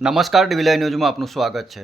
નમસ્કાર ડીવીલાઈ ન્યૂઝમાં આપનું સ્વાગત છે.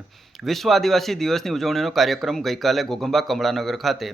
વિશ્વ આદિવાસી દિવસની ઉજવણીનો કાર્યક્રમ ગઈકાલે ઘોઘંબા કમળાનગર ખાતે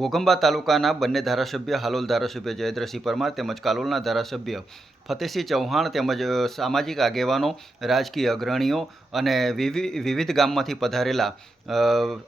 ઘોઘંબા તાલુકાના બંને ધારાસભ્ય હાલોલ ધારાસભ્ય જયદ્રસિંહ પરમાર તેમજ કાલોલના ધારાસભ્ય ફતેહસિંહ ચૌહાણ તેમજ સામાજિક આગેવાનો, રાજકીય અગ્રણીઓ અને વિવિ, વિવિધ ગામમાંથી પધારેલા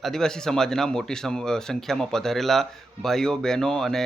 આદિવાસી સમાજના મોટી સંખ્યામાં પધારેલા ભાઈઓ, બહેનો અને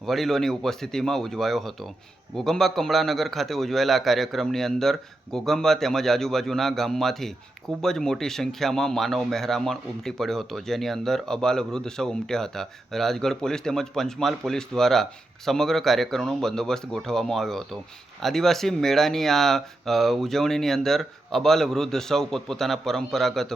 વડીલોની ઉપસ્થિતિમાં ઉજવાયો હતો. ગોગંબા કમળાનગર ખાતે ઉજવાયેલા આ કાર્યક્રમની અંદર ગોગંબા તેમજ આજુબાજુના ગામમાંથી ખૂબ જ મોટી સંખ્યામાં માનવ મહેરામણ ઉમટી પડ્યો હતો. જેની અંદર અબાલ વૃદ્ધ સૌ ઉમટ્યા હતા. રાજગઢ પોલીસ તેમજ પંચમહાલ પોલીસ દ્વારા સમગ્ર કાર્યક્રમનો બંદોબસ્ત ગોઠવવામાં આવ્યો હતો. આદિવાસી મેળાની આ ઉજવણીની અંદર અબાલ વૃદ્ધ સૌ પોતપોતાના પરંપરાગત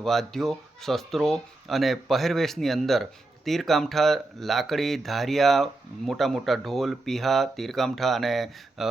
વાદ્યો, શસ્ત્રો અને પહેરવેશની અંદર તીરકામઠા, લાકડી, ધારિયા મોટા મોટા ઢોલ, પીહા, તીરકામઠા અને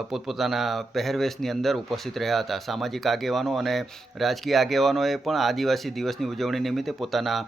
પોતપોતાના પહેરવેશની અંદર ઉપસ્થિત રહ્યા હતા. સામાજિક આગેવાનો અને રાજકીય આગેવાનોએ પણ આદિવાસી દિવસની ઉજવણી નિમિત્તે પોતાના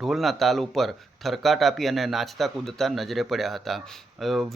ઢોલના તાલ ઉપર થરકાટ આપી અને નાચતા કૂદતા નજરે પડ્યા હતા.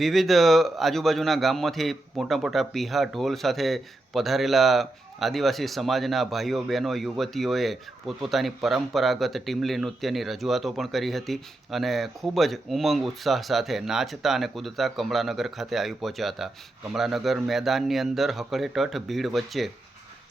વિવિધ આજુબાજુના ગામમાંથી મોટા મોટા પીહા, ઢોલ સાથે પધારેલા આદિવાસી સમાજના ભાઈઓ, બહેનો, યુવતીઓએ પોતપોતાની પરંપરાગત ટીમલી નૃત્યની રજૂઆતો પણ કરી હતી અને ખૂબ જ ઉમંગ ઉત્સાહ સાથે નાચતા અને કૂદતા કમળાનગર ખાતે આવી પહોંચ્યા હતા. કમળાનગર મેદાનની અંદર હકડેટઠ ભીડ વચ્ચે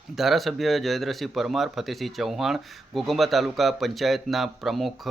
ધારાસભ્ય જયેન્દ્રસિંહ પરમાર, ફતેહસિંહ ચૌહાણ, ગોગંબા તાલુકા પંચાયતના પ્રમુખ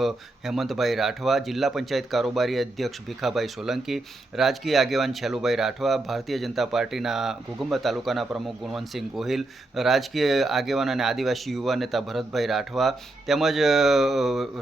હેમંતભાઈ રાઠવા, જિલ્લા પંચાયત કારોબારી અધ્યક્ષ ભીખાભાઈ સોલંકી, રાજકીય આગેવાન છેલુભાઈ રાઠવા, ભારતીય જનતા પાર્ટીના ઘોગંબા તાલુકાના પ્રમુખ ગુણવંતસિંહ ગોહિલ, રાજકીય આગેવાન અને આદિવાસી યુવા નેતા ભરતભાઈ રાઠવા, તેમજ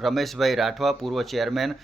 રમેશભાઈ રાઠવા, પૂર્વ ચેરમેન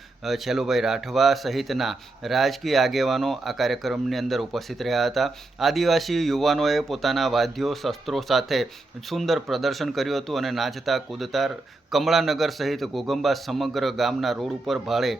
છેલુભાઈ રાઠવા સહિતના રાજકીય આગેવાનો આ કાર્યક્રમની અંદર ઉપસ્થિત રહ્યા હતા. આદિવાસી યુવાનોએ પોતાના વાદ્યો, શસ્ત્રો સાથે સુંદર પ્રદર્શન કર્યું હતું અને નાચતા, કૂદતા, કમળાનગર સહિત ઘોઘંબા સમગ્ર ગામના રોડ ઉપર ભાડે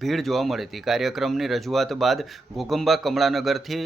ભીડ જોવા મળી હતી. કાર્યક્રમની રજૂઆત બાદ ઘોઘંબા કમળાનગરથી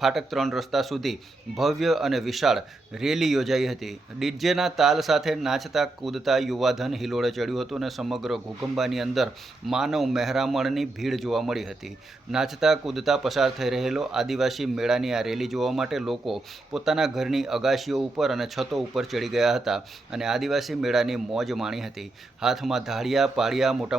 ફાટક ત્રણ રસ્તા સુધી ભવ્ય અને વિશાળ રેલી યોજાઈ હતી. ડીજેના તાલ સાથે નાચતા, કૂદતા યુવાધન હિલોળે ચડ્યું હતું અને સમગ્ર ઘોગંબાની અંદર માનવ મહેરામણની ભીડ જોવા મળી હતી. નાચતા, કૂદતા પસાર થઈ રહેલો આદિવાસી મેળાની આ રેલી જોવા માટે લોકો પોતાના ઘરની અગાશીઓ ઉપર અને છતો ઉપર ચડી ગયા હતા અને આદિવાસી મેળાની મોજ માણી હતી. હાથમાં ધાડિયા, પાળિયા મોટા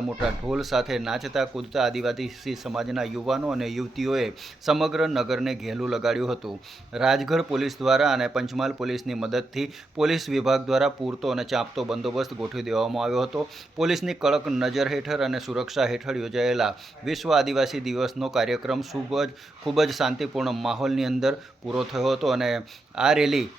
મોટા ઢોલ સાથે નાચતા, કૂદતા આદિવાસી સમાજના યુવાનો અને યુવતીઓએ સમગ્ર નગરને ઘેલું લગાડ્યું હતું. રાજગઢ પોલીસ દ્વારા અને પંચમહાલ પોલીસની મદદથી પોલીસ વિભાગ દ્વારા પૂરતો અને ચાંપતો બંદોબસ્ત ગોઠવી દેવામાં આવ્યો હતો. પોલીસની કડક નજર હેઠળ અને સુરક્ષા હેઠળ યોજાયેલા વિશ્વ આદિવાસી દિવસનો કાર્યક્રમ ખૂબ જ ખૂબ જ શાંતિપૂર્ણ માહોલની અંદર પૂરો થયો હતો અને આ રેલી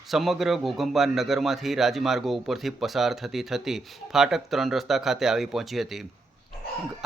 સમગ્ર ઘોઘંબા નગરમાંથી રાજમાર્ગો ઉપરથી પસાર થતી થતી ફાટક ત્રણ રસ્તા ખાતે આવી પહોંચી હતી.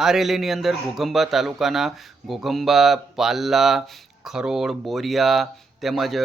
આ રેલીની અંદર ઘોઘંબા તાલુકાના ઘોઘંબા પાલ્લા ખરોડ બોરિયા તેમજ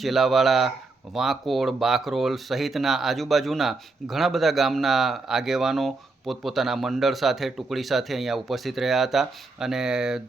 ચેલાવાળા, વાંકોડ, બાકરોલ સહિતના આજુબાજુના ઘણા બધા ગામના આગેવાનો પોતપોતાના મંડળ સાથે, ટુકડી સાથે અહીંયા ઉપસ્થિત રહ્યા હતા અને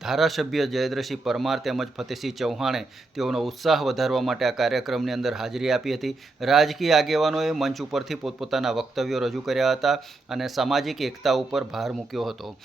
ધારાસભ્ય જયદ્રસિંહ પરમાર તેમજ ફતેહસિંહ ચૌહાણે તેઓનો ઉત્સાહ વધારવા માટે આ કાર્યક્રમની અંદર હાજરી આપી હતી. રાજકીય આગેવાનોએ મંચ ઉપરથી પોતપોતાના વક્તવ્યો રજૂ કર્યા હતા અને સામાજિક એકતા ઉપર ભાર મૂક્યો હતો.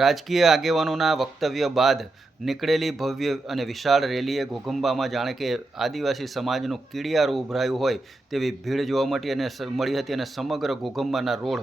રાજકીય આગેવાનોના વક્તવ્ય બાદ નીકળેલી ભવ્ય અને વિશાળ રેલીએ ઘોઘંબામાં જાણે કે આદિવાસી સમાજનું કીડિયારું ઉભરાયું હોય તેવી ભીડ જોવા મળી અને મળી હતી અને સમગ્ર ઘોઘંબાના રોડ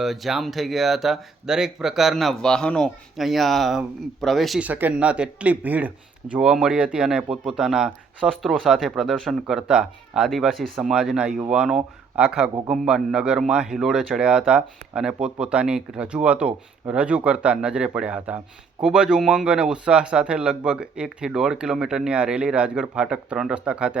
જામ થઈ ગયા હતા. દરેક પ્રકારના વાહનો અહીંયા પ્રવેશી શકે ના તેટલી ભીડ જોવા મળી હતી અને પોતપોતાના શસ્ત્રો સાથે પ્રદર્શન કરતા આદિવાસી સમાજના યુવાનો આખા ઘોઘંબા નગરમાં હિલોળે ચડ્યા હતા અને પોતપોતાની રજૂઆતો રજૂ કરતા નજરે પડ્યા હતા. ખૂબ જ ઉમંગ અને ઉત્સાહ સાથે લગભગ એકથી દોઢ કિલોમીટરની આ રેલી રાજગઢ ફાટક ત્રણ રસ્તા ખાતે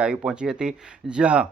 આવી પહોંચી હતી, જ્યાં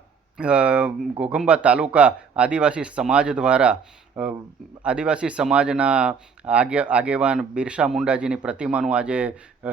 ઘોઘંબા તાલુકા આદિવાસી સમાજ દ્વારા આદિવાસી સમાજના આગે આગેવાન બિરસા મુંડાજીની પ્રતિમાનું આજે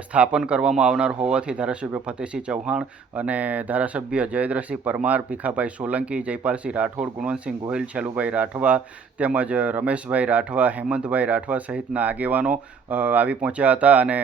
સ્થાપન કરવામાં આવનાર હોવાથી ધારાસભ્ય ફતેહસિંહ ચૌહાણ અને ધારાસભ્ય જયેન્દ્રસિંહ પરમાર, ભીખાભાઈ સોલંકી, જયપાલસિંહ રાઠોડ, ગુણવંતસિંહ ગોહિલ, છેલુભાઈ રાઠવા તેમજ રમેશભાઈ રાઠવા, હેમંતભાઈ રાઠવા સહિતના આગેવાનો આવી પહોંચ્યા હતા અને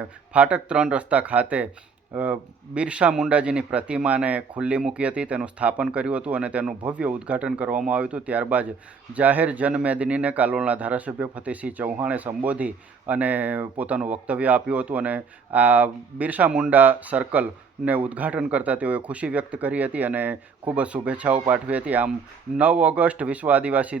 ફાટક ત્રણ રસ્તા ખાતે બિરસા મુંડાજીની પ્રતિમાને ખુલ્લી મૂકી હતી, તેનું સ્થાપન કર્યું હતું અને તેનું ભવ્ય ઉદ્ઘાટન કરવામાં આવ્યું હતું. ત્યારબાદ જાહેર જનમેદનીને કાલોલના ધારાસભ્ય ફતેહસિંહ ચૌહાણે સંબોધી અને પોતાનું વક્તવ્ય આપ્યું હતું અને આ બિરસા મુંડા સર્કલ ને ઉદ્ઘાટન કરતાં તેઓએ ખુશી વ્યક્ત કરી હતી અને ખૂબ જ શુભેચ્છાઓ પાઠવી હતી. આમ, નવ ઓગસ્ટ વિશ્વ આદિવાસી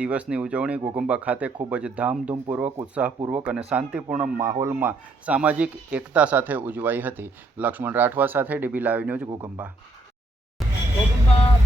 દિવસની ઉજવણી ઘોઘંબા ખાતે ખૂબ જ ધામધૂમપૂર્વક, ઉત્સાહપૂર્વક અને શાંતિપૂર્ણ માહોલમાં સામાજિક એકતા સાથે ઉજવાઈ હતી. લક્ષ્મણ રાઠવા સાથે ડીબી લાઈવ ન્યૂઝ ઘોઘંબા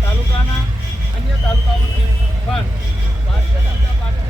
તાલુકાના અન્ય તાલુકાઓમાંથી પણ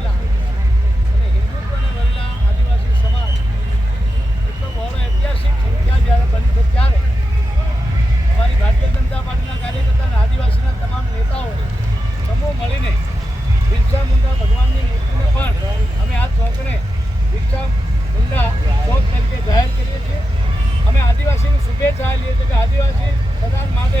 ઉભે ચાલી કે આદિવાસી પ્રધાન માટે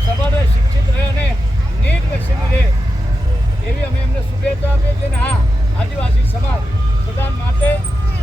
સભાને શિક્ષિત રહે અને નીટ વેક્સિન રહે, એવી અમે એમને શુભેચ્છા આપીએ છીએ અને હા આદિવાસી સમાજ પ્રધાન માટે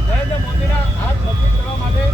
નરેન્દ્ર મોદીના હાથ મજબૂત કરવા માટે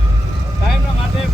કાયમના માટે